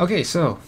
Okay, so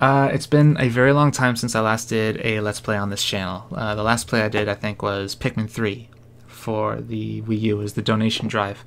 uh, it's been a very long time since I last did a Let's Play on this channel. Uh, the last play I did, I think, was Pikmin 3 for the Wii U, as the donation drive.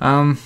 Um,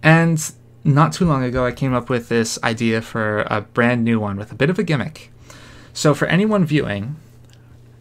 and not too long ago, I came up with this idea for a brand new one with a bit of a gimmick. So, for anyone viewing,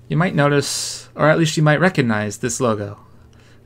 you might notice, or at least you might recognize this logo.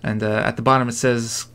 And uh, at the bottom, it says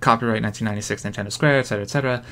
copyright 1996 Nintendo Square, etc., etc.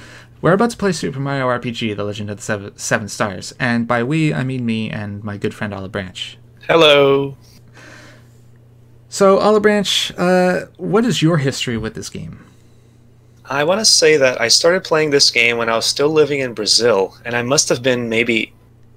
We're about to play Super Mario RPG: The Legend of the Seven, Seven Stars, and by we I mean me and my good friend Olive Branch. Hello. So, Olive Branch, uh, what is your history with this game? I want to say that I started playing this game when I was still living in Brazil, and I must have been maybe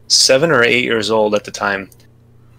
seven or eight years old at the time.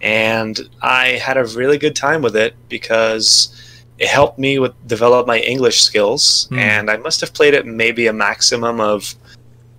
And I had a really good time with it because it helped me with develop my English skills, Hmm. and I must have played it maybe a maximum of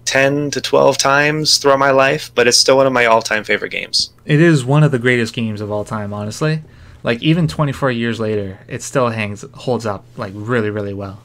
ten to twelve times throughout my life. But it's still one of my all-time favorite games. It is one of the greatest games of all time, honestly. Like even 24 years later, it still hangs holds up like really really well.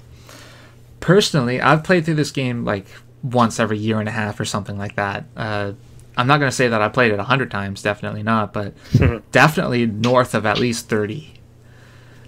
Personally, I've played through this game like once every year and a half or something like that. Uh, I'm not going to say that I played it 100 times, definitely not, but definitely north of at least 30.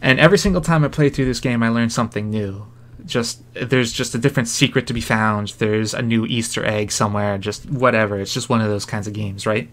And every single time I play through this game, I learn something new. Just there's just a different secret to be found. There's a new Easter egg somewhere. Just whatever. It's just one of those kinds of games, right?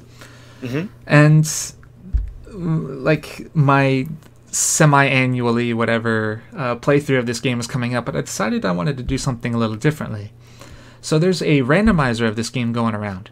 Mhm. And like my semi-annually whatever uh, playthrough of this game is coming up, but I decided I wanted to do something a little differently. So there's a randomizer of this game going around,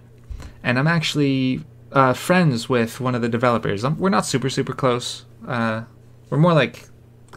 and I'm actually uh, friends with one of the developers. Um we're not super super close. Uh, we're more like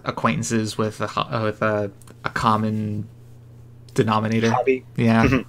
acquaintances with a, uh, with a, a common denominator. Hobby. Yeah.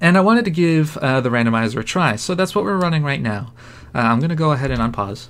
and I wanted to give uh, the randomizer a try, so that's what we're running right now. Uh, I'm going to go ahead and unpause.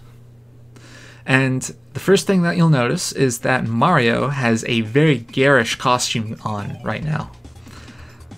And the first thing that you'll notice is that Mario has a very garish costume on right now.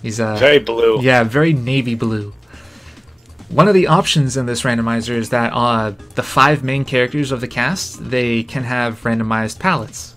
He's uh, Very blue. yeah, very navy blue. One of the options in this randomizer is that uh, the five main characters of the cast they can have randomized palettes,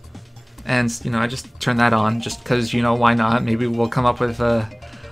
and you know I just turn that on just because you know why not? Maybe we'll come up with a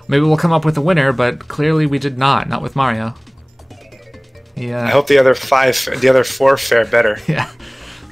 maybe we'll come up with a winner, but clearly we did not. Not with Mario. Yeah. I hope the other five, the other four fare better. yeah.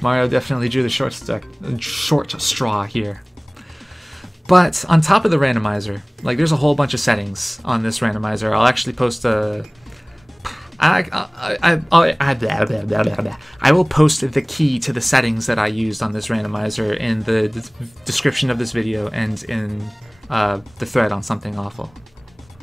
Mario definitely drew the short stick, short straw here. But on top of the randomizer, like there's a whole bunch of settings on this randomizer. I'll actually post a. I, I, I, I, blah, blah, blah. I will post the key to the settings that I used on this randomizer in the d- description of this video and in uh, the thread on something awful.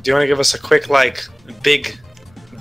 Do you want to give us a quick, like, big,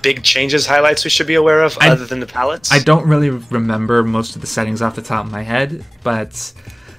big changes, highlights we should be aware of, I- other than the palettes? I don't really remember most of the settings off the top of my head, but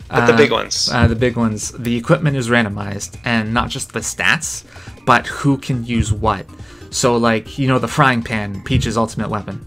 But the uh, big ones. Uh, the big ones. The equipment is randomized, and not just the stats, but who can use what. So, like you know, the frying pan, Peach's ultimate weapon.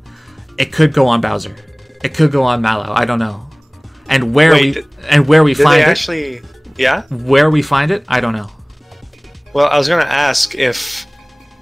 It could go on Bowser. It could go on Mallow. I don't know. And where Wait, we did- and where we Did find they it, actually? Yeah. where we find it, I don't know. Well, I was going to ask if,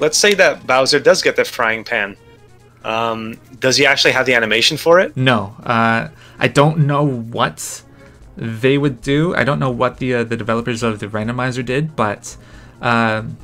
let's say that Bowser does get the frying pan. Um, does he actually have the animation for it? No, uh, I don't know what they would do. I don't know what the uh, the developers of the randomizer did, but um,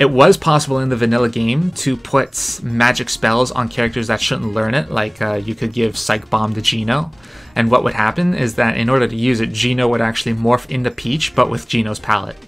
it was possible in the vanilla game to put magic spells on characters that shouldn't learn it. Like uh, you could give Psych Bomb to Geno. and what would happen is that in order to use it, Geno would actually morph into Peach, but with Geno's palette.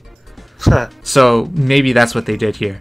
Huh. So maybe that's what they did here.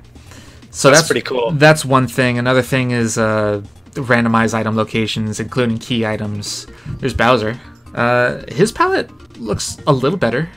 So That's that's, pretty cool. That's one thing. Another thing is uh, randomized item locations, including key items. There's Bowser. Uh, his palette looks a little better.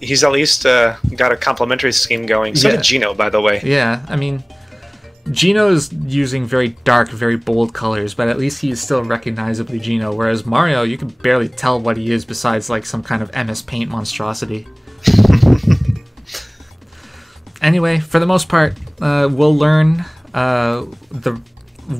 He's at least uh, got a complementary scheme going. So Yeah. did Geno, by the way. Yeah, I mean, Geno's using very dark, very bold colors, but at least he is still recognizably Geno. Whereas Mario, you can barely tell what he is besides like some kind of MS Paint monstrosity. anyway, for the most part, uh, we'll learn uh, the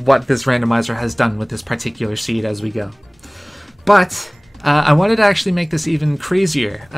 what this randomizer has done with this particular seed as we go. But uh, I wanted to actually make this even crazier.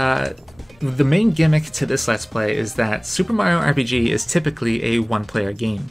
The main gimmick to this Let's Play is that Super Mario RPG is typically a one player game.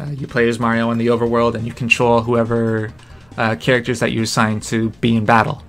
Uh, you play as Mario in the overworld and you control whoever uh, characters that you assign to be in battle.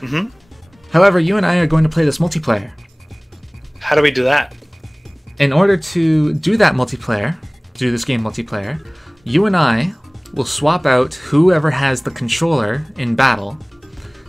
Mhm. However, you and I are going to play this multiplayer. How do we do that? in order to do that multiplayer, do this game multiplayer, you and I will swap out whoever has the controller in battle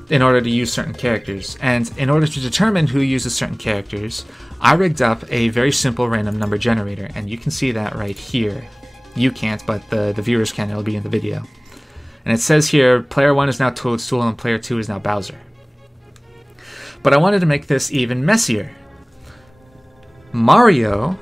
in order to use certain characters. And in order to determine who uses certain characters, I rigged up a very simple random number generator, and you can see that right here. You can't, but the, the viewers can, it'll be in the video. And it says here, player 1 is now Toadstool and player 2 is now Bowser. But I wanted to make this even messier. Mario,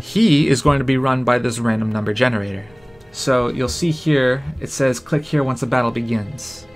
he is going to be run by this random number generator. So you'll see here, it says click here once the battle begins.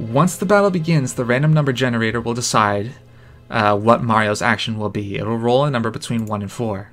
Once the battle begins, the random number generator will decide uh, what Mario's action will be. It will roll a number between 1 and 4.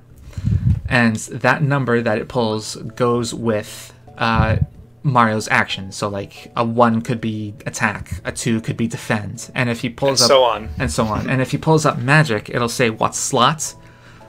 And that number that it pulls goes with uh, Mario's action. So, like, a 1 could be attack, a 2 could be defend. And if he pulls And up. so on. And so on. and if he pulls up magic, it'll say what slot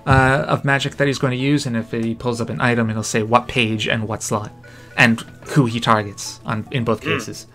uh, of magic that he's going to use. And if he pulls up an item, it'll say what page and what slot. And who he targets on in both cases.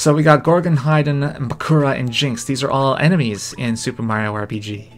So we got Gorgon, Hyden, Bakura, and Jinx. These are all enemies in Super Mario RPG.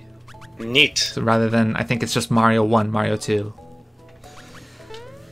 Neat. So rather than, I think it's just Mario 1, Mario 2.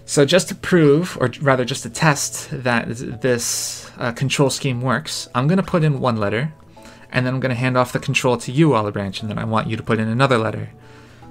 So just to prove, or rather just to test that this uh, control scheme works, I'm going to put in one letter, and then I'm going to hand off the control to you, Olive Branch, and then I want you to put in another letter.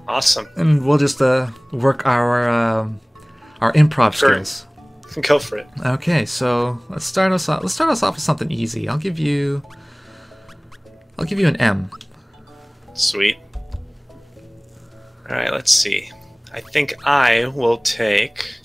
Awesome. And we'll just uh, work our um, our improv Sure. skills. Go for it. Okay, so let's start us off. Let's start us off with something easy. I'll give you. I'll give you an M. Sweet. All right, let's see. I think I will take.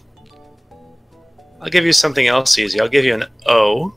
I'll give you something else easy. I'll give you an O.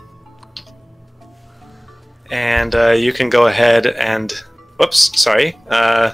And uh, you can go ahead and. Whoops, sorry. Uh,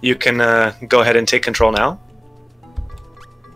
you can uh, go ahead and take control now.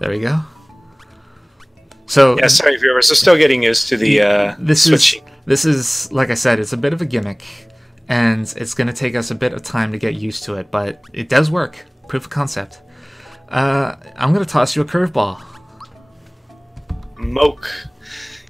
There we go. So Yeah, sorry, viewers. We're still getting used to the uh, this switching. is this is like I said, it's a bit of a gimmick, and it's going to take us a bit of time to get used to it, but it does work. Proof of concept. Uh, I'm going to toss you a curveball. Moke.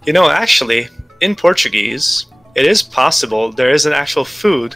You know, actually, in Portuguese, it is possible there is an actual food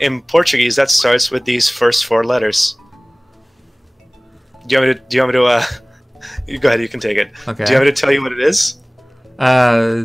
in Portuguese that starts with these first four letters. Do you want me to? Do you want me to? Uh, you go ahead. You can take it. Okay. Do you want me to tell you what it is? Uh,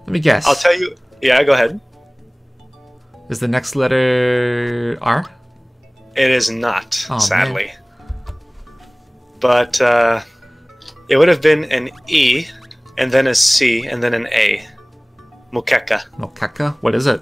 let me guess. I'll tell you. Yeah, go ahead. Is the next letter R? It is not, Oh, man. sadly. But uh, it would have been an E, and then a C, and then an A. Mukeka. Mokaka? What is it?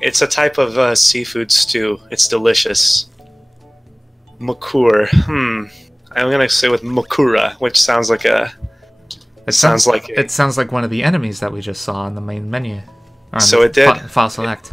It's a type of uh, seafood stew. It's delicious. Makur. Hmm. I'm gonna say with Makura, which sounds like a. It Sounds like a- it sounds like one of the enemies that we just saw on the main menu. So it did? fi- file select.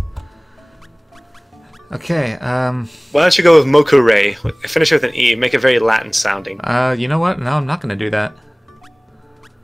Okay. Um. Why don't you go with Mokure? Finish it with an E. Make it very Latin sounding. Uh. You know what? No, I'm not gonna do that.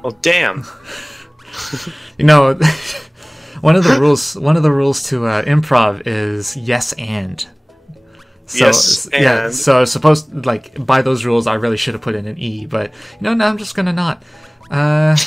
Well, damn. You know, one of the rules. One of the rules to uh, improv is yes and. So, Yes, yeah. So I was supposed like by those rules, I really should have put in an e, but you know, now I'm just gonna not. Uh.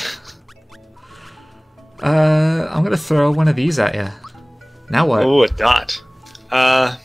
Uh, I'm gonna throw one of these at you. Now what? Ooh, a dot. Uh,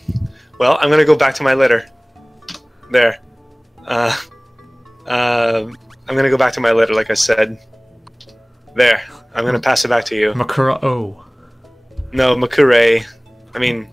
well, I'm gonna go back to my letter. There. Uh, um I'm gonna go back to my letter, like I said. There. I'm gonna pass it back to you. Makura O. No, Makure. I mean,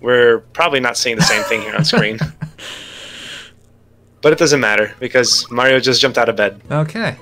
we're probably not seeing the same thing here on screen. but it doesn't matter because Mario just jumped out of bed. Okay.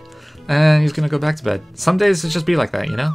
And he's gonna go back to bed. Some days it just be like that, you know?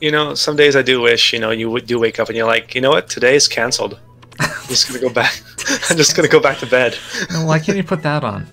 You know, some days I do wish, you know, you would do wake up and you're like, you know what, today's canceled. I'm just gonna go back. I'm just gonna go back to bed. Why can't you put that on?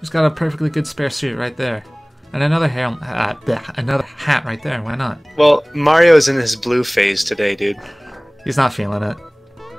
He's got a perfectly good spare suit right there. And another hair, uh, another hat right there. Why not? Well, Mario's in his blue phase today, dude. He's not feeling it.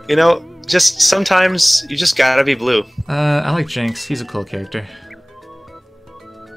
You know, just sometimes you just gotta be blue. Uh, I like Jinx. He's a cool character.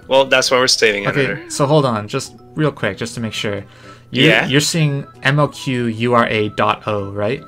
Well, that's why we're saving it. Okay, so hold on, just real quick, just to make sure. You, Yeah? You're seeing MLQ dot O, right?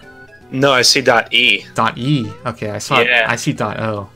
No, I see dot E. Dot E. Okay, I saw. Yeah. I see dot O.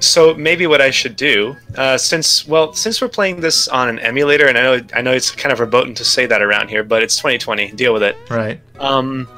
So maybe what I should do, uh, since well, since we're playing this on an emulator, and I know I know it's kind of verboten to say that around here, but it's 2020. Deal with it. Right. Um,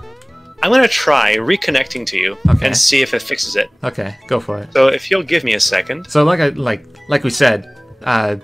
I'm gonna try reconnecting to you Okay. and see if it fixes it. Okay, go for it. So if you'll give me a second. So like I like like we said, uh,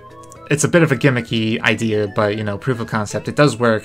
it's a bit of a gimmicky idea, but you know, proof of concept. It does work.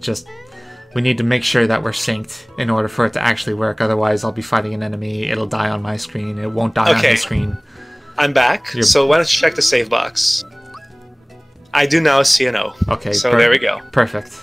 Just we need to make sure that we're synced in order for it to actually work. Otherwise, I'll be fighting an enemy. It'll die on my screen. It won't die on Okay. his screen. I'm back. You're- So why don't you check the save box? I do now see an O. Okay. So per- there we go. Perfect.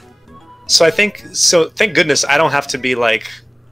So I think so. Thank goodness I don't have to be like,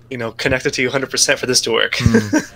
you know, connected to you 100% for this to work. Hmm.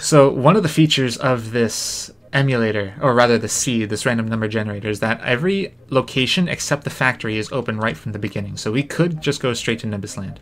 So one of the features of this emulator, or rather the seed, this random number generator, is that every location except the factory is open right from the beginning. So we could just go straight to Nimbus Land.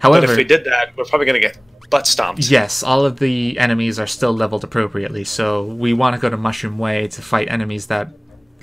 but However, if we did that, we're probably gonna get butt stomped. yes, all of the enemies are still leveled appropriately. So we want to go to Mushroom Way to fight enemies that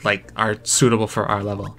like are suitable for our level.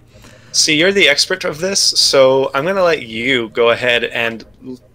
See, you're the expert of this, so I'm gonna let you go ahead and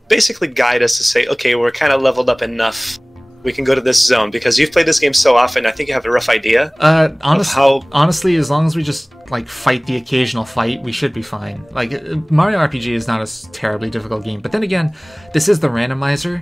basically guide us to say, okay, we're kind of leveled up enough. We can go to this zone because you've played this game so often. I think you have a rough idea. Uh, honest, how- honestly, as long as we just like fight the occasional fight, we should be fine. Like uh, Mario RPG is not a terribly difficult game, but then again, this is the randomizer.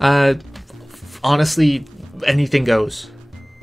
Uh, honestly, anything goes.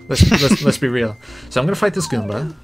Let's let's, let's be real. So I'm gonna fight this Goomba,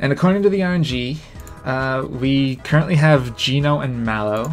and according to the RNG, uh, we currently have Geno and Mallow.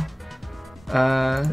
Uh,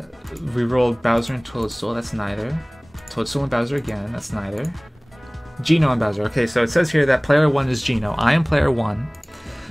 we rolled Bowser and Toadstool. That's neither. Toadstool and Bowser again. That's neither. Geno and Bowser. Okay, so it says here that player one is Geno. I am player one,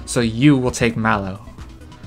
so you will take Mallow.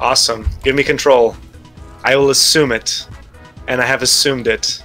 Awesome. Give me control. I will assume it, and I have assumed it.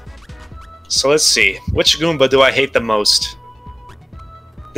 So let's see. Which Goomba do I hate the most?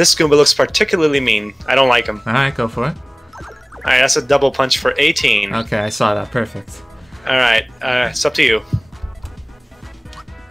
This Goomba looks particularly mean. I don't like him. All right, go for it. All right, that's a double punch for 18. Okay, I saw that. Perfect. All right, uh, it's up to you.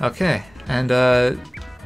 Okay, and uh,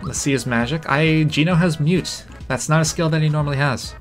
let's see his magic. I Geno has mute. That's not a skill that he normally has.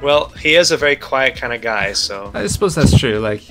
Well, he is a very quiet kind of guy, so I suppose that's true. Like,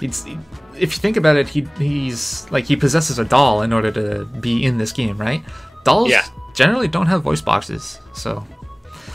he's, if you think about it, he he's like he possesses a doll in order to be in this game, right? Dolls Yeah. generally don't have voice boxes, so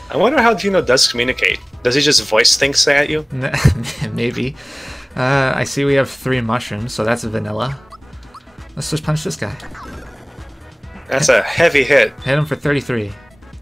I wonder how Geno does communicate. Does he just voice things at you? maybe. Uh, I see we have three mushrooms, so that's vanilla. Let's just punch this guy. That's a heavy hit. Hit him for 33.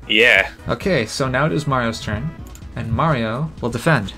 Yeah. Okay, so now it is Mario's turn, and Mario will defend.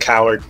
Coward.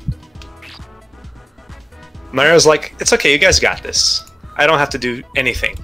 Mario's like, it's okay, you guys got this. I don't have to do anything.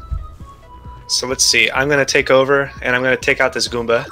So let's see. I'm gonna take over, and I'm gonna take out this Goomba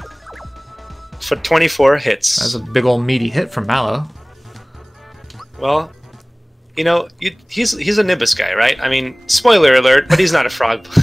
for 24 hits. That's a big old meaty hit from Mallow. Well, you know, you, he's he's a Nimbus guy, right? I mean, spoiler alert, but he's not a frog.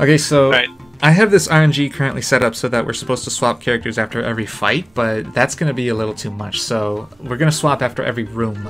Okay, so Right. I have this RNG currently set up so that we're supposed to swap characters after every fight, but that's going to be a little too much. So we're going to swap after every room.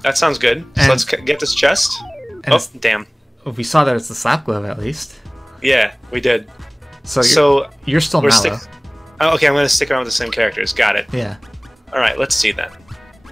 that sounds good. So let's get this chest. And Oh, damn. Oh, we saw that it's the slap glove at least. Yeah, we did. So you're, So you're still Mallow. stick. Oh, okay, I'm gonna stick around with the same characters. Got it. yeah. All right, let's see then.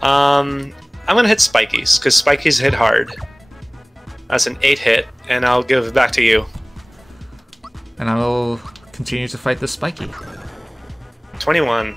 Um, I'm gonna hit Spikies because Spikies hit hard. That's an eight hit, and I'll give it back to you. And I will continue to fight this spiky. Twenty-one.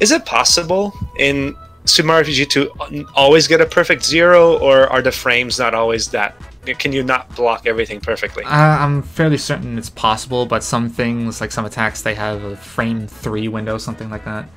Is it possible in Super Mario RPG to always get a perfect zero, or are the frames not always that? Can you not block everything perfectly? Uh, I'm fairly certain it's possible, but some things, like some attacks, they have a frame 3 window, something like that.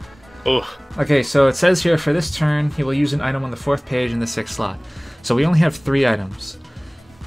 Ooh, Okay, so it says here for this turn, he will use an item on the fourth page in the sixth slot. So we only have three items.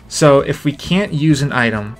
So if we can't use an item,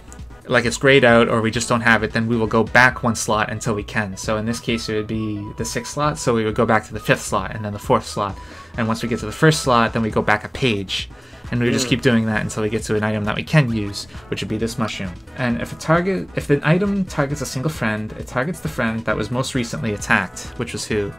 like it's grayed out or we just don't have it, then we will go back one slot until we can. So in this case, it would be the sixth slot, so we would go back to the fifth slot and then the fourth slot. And once we get to the first slot, then we go back a page. And we just keep doing that until we get to an item that we can use, which would be this mushroom. And if a target, if the item targets a single friend, it targets the friend that was most recently attacked, which was who?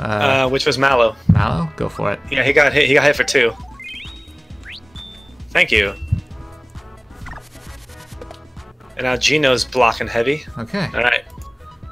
uh, which was Mallow. Mallow, go for it. Yeah, he got hit. He got hit for two. Thank you. And now Geno's blocking heavy. Okay. All right,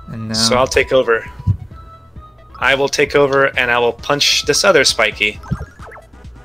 And now, so I'll take over. I will take over, and I will punch this other Spiky.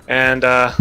And uh,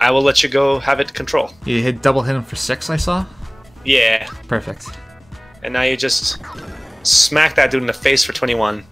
I will let you go have it control. you hit double hit him for six. I saw. Yeah. Perfect. And now you just smack that dude in the face for 21.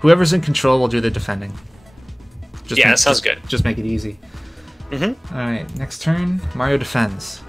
Whoever's in control will do the defending. Just Yeah, make- that sounds just- good. Just make it easy. Mhm. All right, next turn, Mario defends.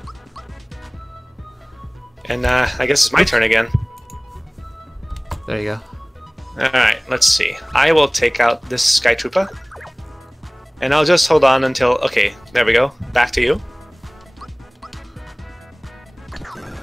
And uh, I guess it's my turn again. There you go. All right, let's see. I will take out this Sky Troopa. And I'll just hold on until... Okay, there we go. Back to you.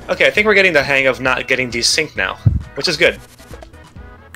Okay, I think we're getting the hang of not getting desynced now, which is good.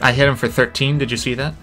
I hit him for 13. Did you see that?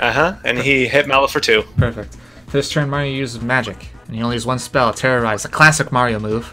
Uh-huh, and he hit Mallow for two. Perfect. This turn, Mario uses magic, and he only has one spell, Terrorize, a classic Mario move.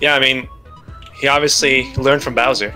Yeah, I mean, he obviously learned from Bowser.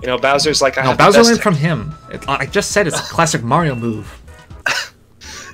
You know, Bowser's like, I No, Bowser learned from him. It, I just said it's a classic Mario move.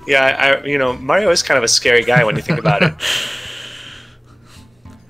Yeah, I, you know, Mario is kind of a scary guy when you think about it.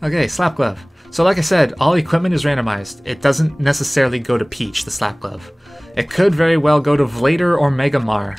Okay, Slap Glove. So like I said, all equipment is randomized. It doesn't necessarily go to Peach, the Slap Glove. It could very well go to Vlader or Megamar.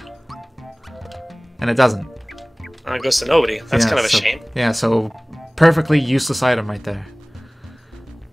And it doesn't. Uh, it goes to nobody. That's Yeah, kind of a so- shame. Yeah, so perfectly useless item right there.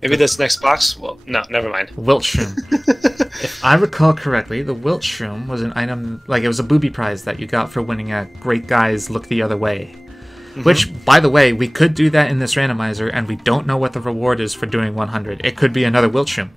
Maybe this next box. Well, no, never mind. Wilt Shroom. if I recall correctly, the Wilt Shroom was an item, like it was a booby prize that you got for winning at Grate Guy's Look the Other Way. Mm-hmm. Which, by the way, we could do that in this randomizer, and we don't know what the reward is for doing 100. It could be another Wilt Shroom.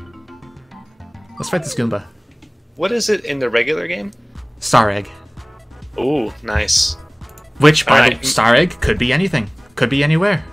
Let's fight this Goomba. What is it in the regular game? Star Egg. Ooh, nice. Which, by Alright. the Star Egg, could be anything. Could be anywhere.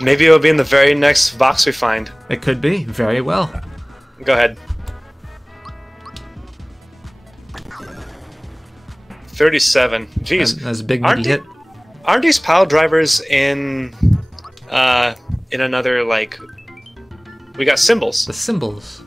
Maybe it'll be in the very next box we find. It could be. Very well. Go ahead. 37. Jeez. That's a big Aren't hit. Aren't these pile drivers in uh in another like we got cymbals. The cymbals.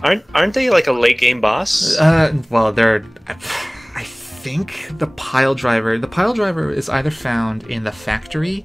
Aren't aren't they like a late game boss? Uh, well, they're. I think the pile driver. The pile driver is either found in the factory,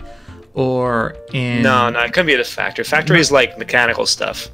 or in no, no, it couldn't be the factory. Factory is like mechanical stuff.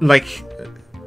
like.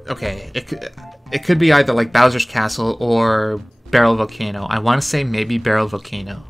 Okay, it could, it could be either like Bowser's Castle or Barrel Volcano. I want to say maybe Barrel Volcano,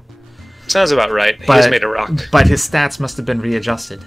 Sounds about right. but He's made a rock. but his stats must have been readjusted.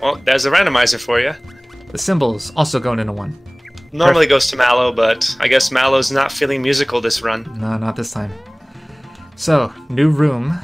Well, there's a randomizer for you. The cymbals also going into one. Normally goes to Mallow, but I guess Mallow's not feeling musical this run. No, not this time. So, new room.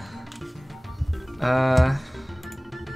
Uh,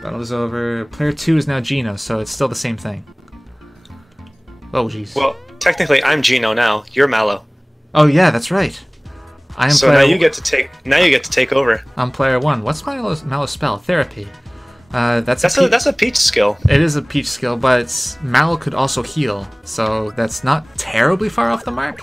battle is over. Player two is now Geno, so it's still the same thing. Oh, jeez. Well, technically, I'm Geno now. You're Mallow. oh, yeah, that's right. I am So player. now you get to take. Now you get to take over. I'm player one. What's my Mallow, Mallow spell? Therapy. Uh, that's That's a, a that's a Peach skill. It is a Peach skill, but Mallow could also heal, so that's not terribly far off the mark.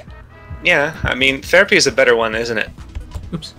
Yeah, I mean, therapy is a better one, isn't it? Oops.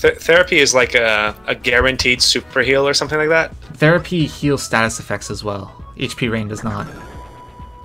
Th- therapy is like a, a guaranteed super heal or something like that. Therapy heals status effects as well. HP Rain does not.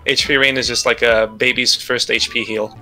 HP Rain is just like a baby's first HP heal.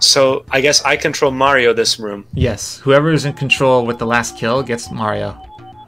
So I guess I control Mario this room. Yes, whoever is in control with the last kill gets Mario.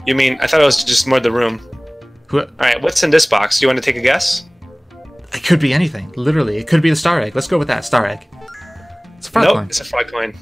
You mean I thought it was just more the room? Who, All right, what's in this box? Do you want to take a guess? it could be anything. Literally, it could be the Star Egg. Let's go with that Star Egg. It's a frog nope, coin. it's a frog coin.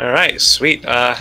All right, sweet. Uh,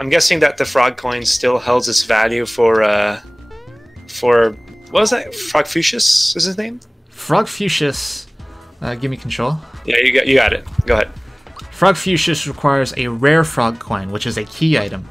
I'm guessing that the frog coin still holds its value for uh, for what was that? Frogfucius is his name? Frogfucius. Uh, give me control. Yeah, you got you got it. Go ahead. Frogfucius requires a rare frog coin, which is a key item.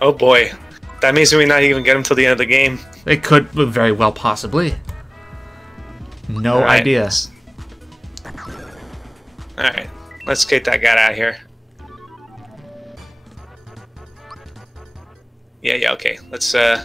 Oh boy, that means we not even get him till the end of the game. It could very well possibly. No All right. idea. All right, let's get that guy out of here. Yeah, yeah, okay. Let's uh,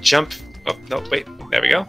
jump. Oh no, wait. There we go.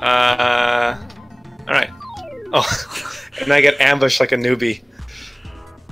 Uh, all right. Oh, and I get ambushed like a newbie.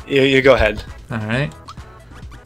You, you go ahead. All right.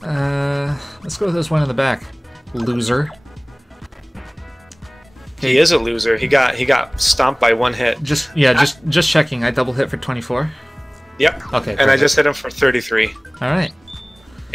Uh, let's go with this one in the back. Loser. He is a loser. He got he got stomped by one hit. Just yeah, just just checking. I double hit for 24. Yep. Okay. And I just hit him for 33 All right.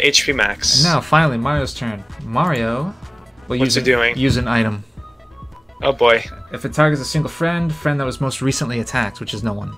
HP max. And now finally Mario's turn. Mario will What's use he an- doing? use an item. Oh boy. If it targets a single friend, friend that was most recently attacked, which is no one.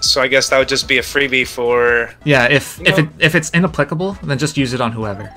So I guess that would just be a freebie for. Yeah, if if it if it's inapplicable, then just use it on whoever.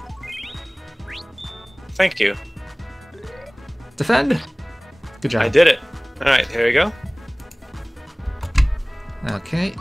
Thank you. Defend. Good job. I did it. All right, here we go. Okay.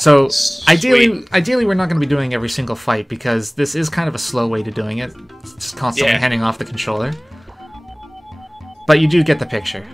So ideally, Sweet. ideally, we're not going to be doing every single fight because this is kind of a slow way to doing it. It's just constantly Yeah. handing off the controller. But you do get the picture.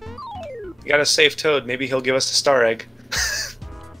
You gotta save Toad. Maybe he'll give us a star egg.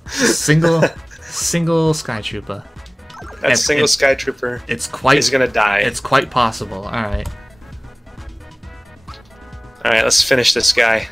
Single, single Sky Troopa. That It- single it- Sky Troopa It's quite. is gonna die. It's quite possible. All right. All right, let's finish this guy.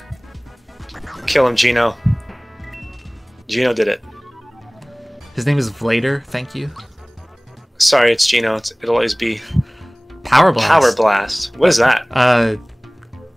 Kill him, Geno. Geno did it. His name is Vlader. Thank you. Sorry, it's Geno. It's, it'll always be Power Blast. Power Blast. What is that? Uh,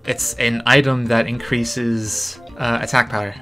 it's an item that increases uh, attack power.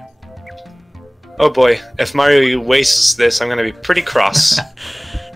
Oh boy, if Mario wastes this, I'm gonna be pretty cross.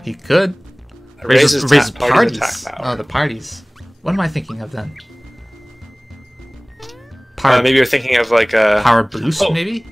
He could. Raises, raises party's parties. attack power. Oh, the parties. What am I thinking of then? Uh, Power, maybe you're thinking of like a. power boost, Oh. maybe?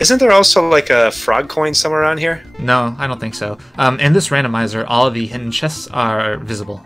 Isn't there also like a frog coin somewhere around here? No, I don't think so. Um, in this randomizer, all of the hidden chests are visible.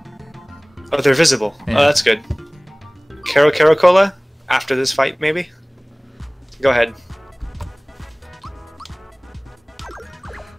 Oh, they're visible. Yeah. Oh, that's good. Kerokero Cola after this fight, maybe. Go ahead.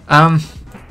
Um,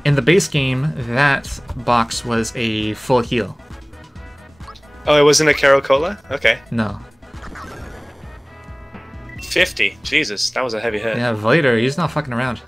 in the base game, that box was a full heal. Oh, it wasn't a Caro Cola. Okay, No. Fifty. Jesus, that was a heavy hit. Yeah, Vader, he's not fucking around.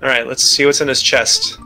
All right, let's see what's in his chest.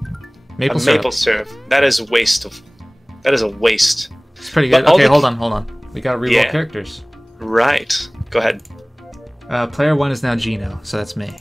Maple a syrup. maple syrup. That is waste of. That is a waste. It's pretty good. all Okay, hold on, hold on. We gotta reroll Yeah. characters. Right. Go ahead. Uh, player one is now Geno, so that's me.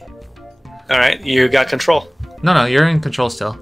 All right, you got control. No, no, you're in control still.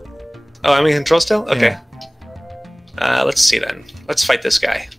Oh, I'm in control still. Okay. Yeah. Uh, let's see then. Let's fight this guy.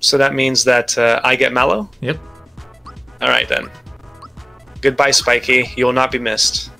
So that means that uh, I get Mallow. Yep. All right then. Goodbye, Spiky. You will not be missed.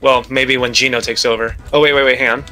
Well, maybe when Geno takes over. Oh wait, wait, wait. Hang on.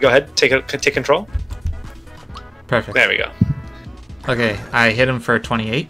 Go ahead. Take it. Take control. Perfect. There we go. Okay, I hit him for 28.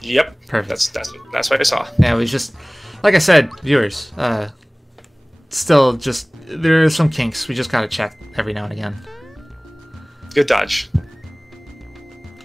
Yep. Perfect. That's that's that's what I saw. Yeah, it was just, like I said, viewers, uh, still just, there are some kinks. We just gotta check every now and again. Good dodge.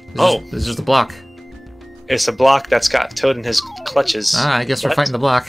This Oh. Is, this is just a block. It's a block that's got Toad in his clutches. Ah, I guess we're fighting the block.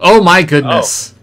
Oh my goodness.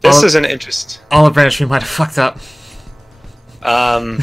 This Oh. is an interest. Olive Branch, we might have fucked up. Um,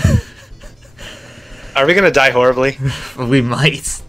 are we gonna die horribly? We might.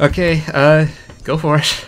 Okay, uh, go for it.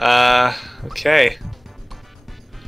Uh, okay.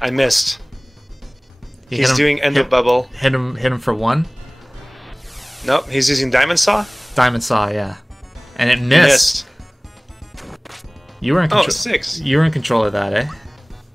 I missed. You He's him, doing endo hit, bubble. hit him, hit him for one. Nope, he's using diamond saw. Diamond Saw, yeah. And it He missed. You were in Oh, control. six. You were in control of that, eh?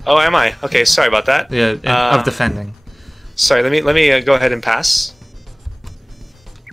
Oh, am I? Okay, sorry about that. Yeah, Uh, of defending. Sorry. Let me let me uh, go ahead and pass.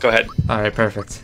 Go ahead. All right, perfect.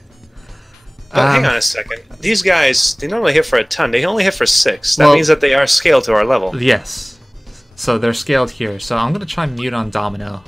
But hang Um, on a second. These guys, they normally hit for a ton. They only hit for six. That Well- means that they are scaled to our level. Yes. So they're scaled here. So I'm gonna try mute on Domino.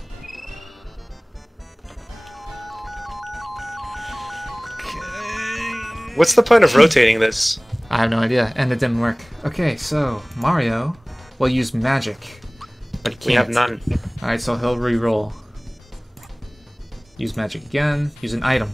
What's the point of rotating this? I have no idea, and it didn't work. Okay, so Mario will use magic, but he can't. We have none. All right, so he'll re-roll. Use magic again. Use an item.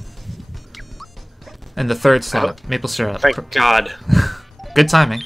And the third slot, oh, maple syrup. Thank God. Good timing.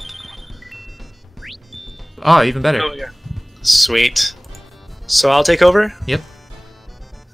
Oh, even better. Oh yeah. Sweet. So I'll take over. Yep.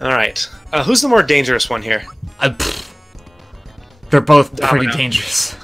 All right. Uh, who's the more dangerous one here? Uh. They're both pretty dangerous.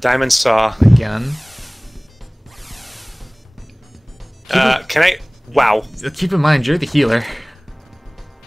Diamond saw. Again. Uh, can I? Wow. Keep in mind, you're the healer.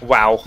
Wow.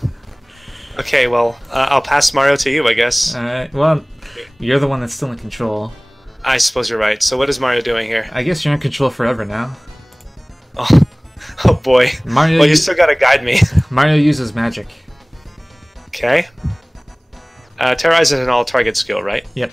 Okay, well, uh, I'll pass Mario to you, I guess. Alright, well, you're the one that's still in control. I suppose you're right. So what is Mario doing here? I guess you're in control forever now. Oh, oh boy. Mario, Well, you still gotta guide me. Mario uses magic. Okay. Uh, Terrorize is an all-target skill, right? Yep.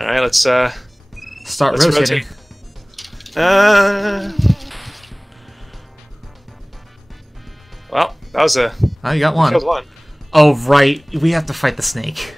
All right, let's uh, Start Let's rotating. uh. Well, that was a Oh, you got killed one. one. Oh, right. We have to fight the snake.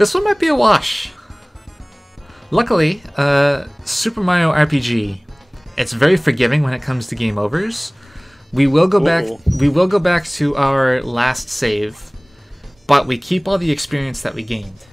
This one might be a wash. Luckily, uh, Super Mario RPG, it's very forgiving when it comes to game overs. We will go back. We will go back to our last save, but we keep all the experience that we gained.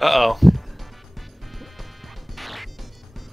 Uh oh.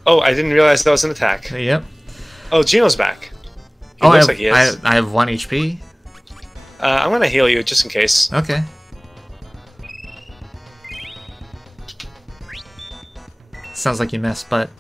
Oh, I didn't realize that was an attack. Yep. Oh, Geno's back. He oh, I have, like he is. I, I have one HP. Uh, I'm gonna heal you just in case. Okay. Sounds like you missed, but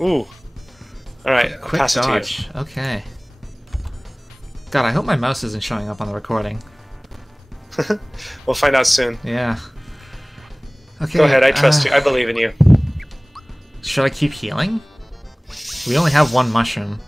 Ooh. Alright, quick pass it to you. dodge. Okay. God, I hope my mouse isn't showing up on the recording. We'll find out soon. Yeah. Okay. Go ahead, I trust uh, you. I believe in you. Should I keep healing? We only have one mushroom.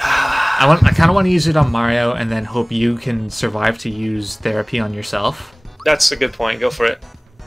I want. I kind of want to use it on Mario, and then hope you can survive to use therapy on yourself. That's a good point. Go for it.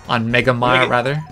On Mega Mario, rather.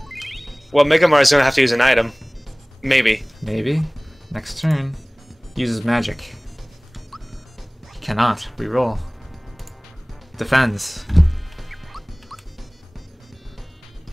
Well, Mega Mar's gonna have to use an item. Maybe. Maybe. Next turn. Uses magic. He cannot. Reroll. Defends.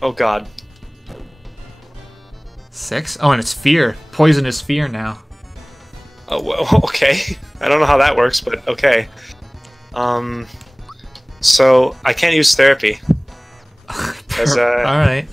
Oh god. Six. Oh, and it's fear. Poison is fear now. Oh, well, okay. I don't know how that works, but okay. Um, so I can't use therapy. Uh, All right.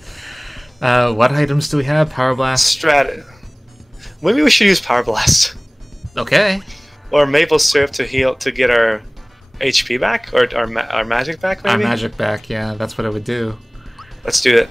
Uh, what items do we have? Power blast. Strat. Maybe we should use Power Blast Okay. or maple syrup to heal to get our HP back or our ma- our magic back. Our magic back. Yeah, that's what I would do. Let's do it.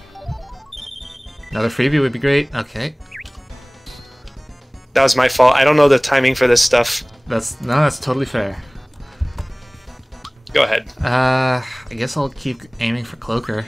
Another freebie would be great. Okay. That was my fault. I don't know the timing for this stuff. That's no, that's totally fair. Go ahead. Uh, I guess I'll keep aiming for Cloaker.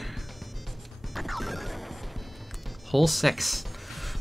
Hole six.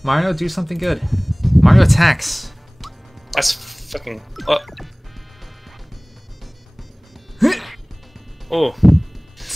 Mario, do something good. Mario attacks. That's fucking. Uh. Oh.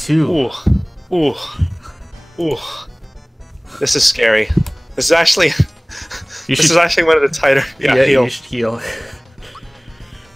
Two. Ooh. Ooh. Ooh. This is scary. This is actually. You this should- is actually one of the tighter. Yeah, heal. you should heal.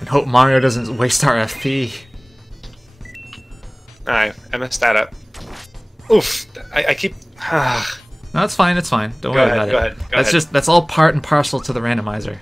and hope Mario doesn't waste our FP. Alright, I messed that up. Oof. I, I keep. No, it's fine. It's fine. Don't Go worry ahead, about go it. ahead, go that's ahead. just that's all part and parcel to the randomizer.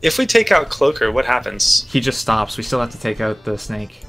if we take out Cloaker, what happens? He just stops. We still have to take out the snake.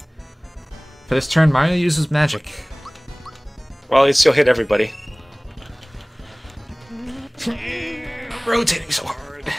For this turn, Mario uses magic. Well, it's still hit everybody. Rotating so hard.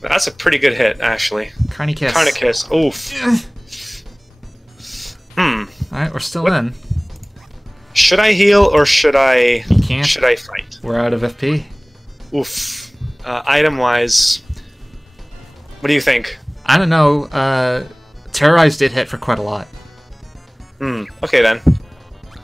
That's a pretty good hit, actually. Carney kiss. Carni-Kiss. Oof. Hmm. All right, we're still What- in. Should I heal or should I? You can't. Should I fight? We're out of FP. Oof. Uh, item wise, what do you think? I don't know. Uh, Terrorize did hit for quite a lot. Hmm. Okay then.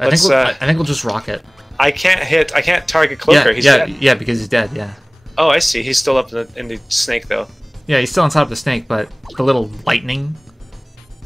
I Let's, think we'll, uh, I think we'll just rock it. I can't hit. I can't target Cloaker. yeah, He's yeah, dead. yeah, because he's dead. Yeah, Oh, I see. He's still up in the, in the snake though. yeah, he's still on top of the snake, but the little lightning.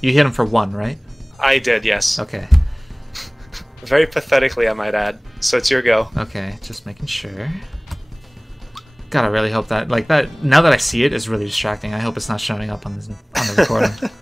You hit him for one, right? I did. Yes. Okay, Very pathetically, I might add. So it's your go. okay, just making sure. God, I really hope that like that. Now that I see it, is really distracting. I hope it's not showing up on the on the recording.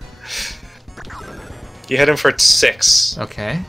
You hit him for six. okay,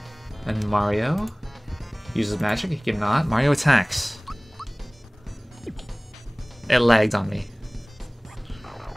and Mario uses magic. He cannot. Mario attacks. It lagged on me.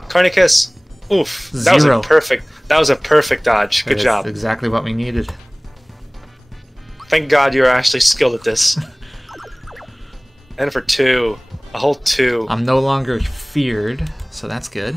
Carni-Kiss. Oof. That Zero. was a perfect. That was a perfect dodge. Good job. Exactly what we needed. Thank God you're actually skilled at this. and for two, a whole two. I'm no longer feared, so that's good.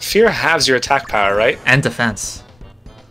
Fear halves your attack power, right? And defense.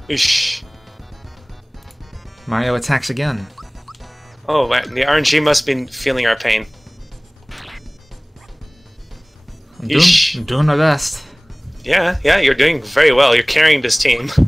Oosh. Mario attacks again. Oh, the RNG must be feeling our pain. I'm doing, I'm doing my best. Yeah, yeah, you're doing very well. You're carrying this team.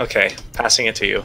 okay, passing it to you.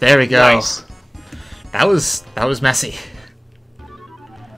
There we go. Nice. That was that was messy.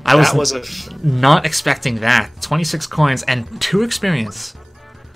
I was, That was a f- not expecting that. 26 coins and two experience.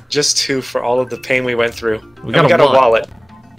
just two for all of the pain we went through. We got a got wallet. a wallet.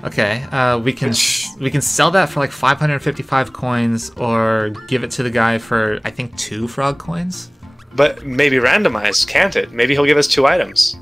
Okay, uh, we can we can sell that for like 555 coins, or give it to the guy for I think two frog coins. But maybe randomized, can't it? Maybe he'll give us two items.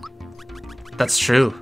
That's true.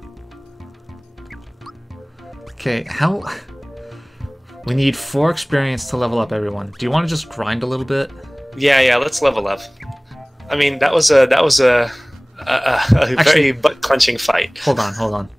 Okay, how? We need four experience to level up everyone. Do you want to just grind a little bit? Yeah, yeah. Let's level up. I mean, that was a that was a a, a, a Actually- very butt clenching fight. Hold on, hold on.